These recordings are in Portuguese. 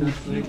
Go street.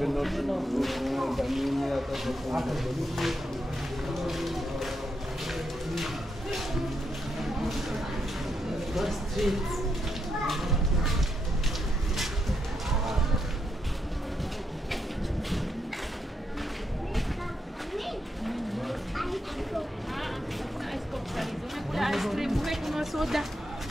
Ice cream,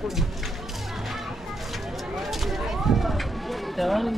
kule. Tamani nimepiga jambo. Mona raha. Mona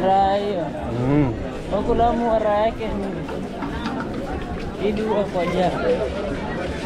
Rai. Hmm. Aku lah mau Rai ke.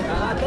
Apa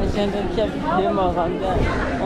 vatandaşa demaganda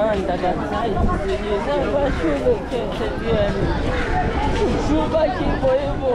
arandaga nayiziriza bashubukense byenu shuba kiboyibo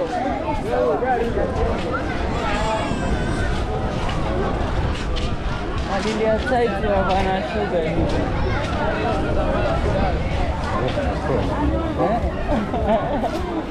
aliliasaidia wanashuga hivo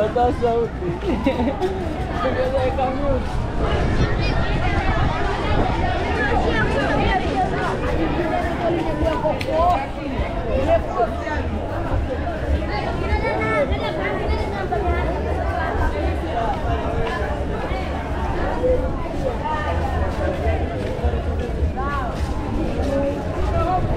Até a saúde. Porque eu wafana shuga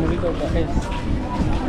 無理とかアイス。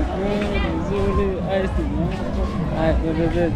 無理アイスね。はい、ブルー。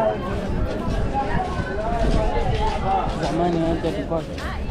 Thank you. Zamani watu walikuwa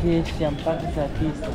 kesha mpaka saa tisa.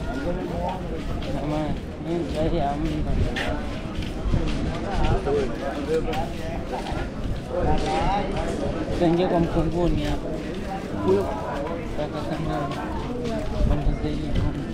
Zamani. Hali ya mda taingia kwa mkunguni hapa. Kakakandana bandazaii kama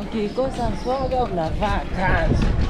Okay, go s'asseoir, regarde la vacance.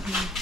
problem.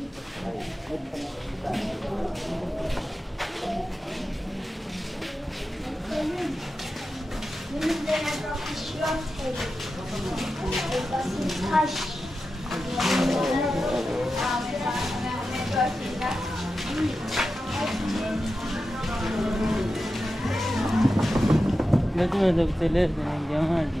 लोग से ले लेंगे हाँ जी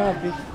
up.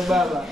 Ndiye mzee baba.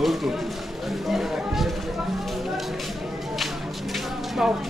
Huko. Bom.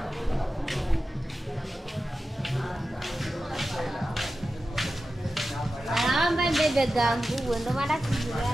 Ini udah ganggu, untuk mana juga.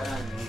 欢迎你。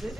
Semuanya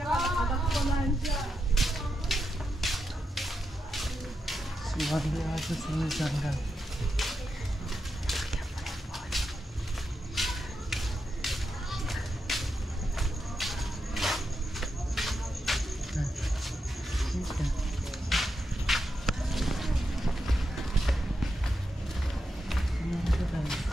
aja sini janggal.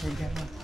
Catherine, Catherine.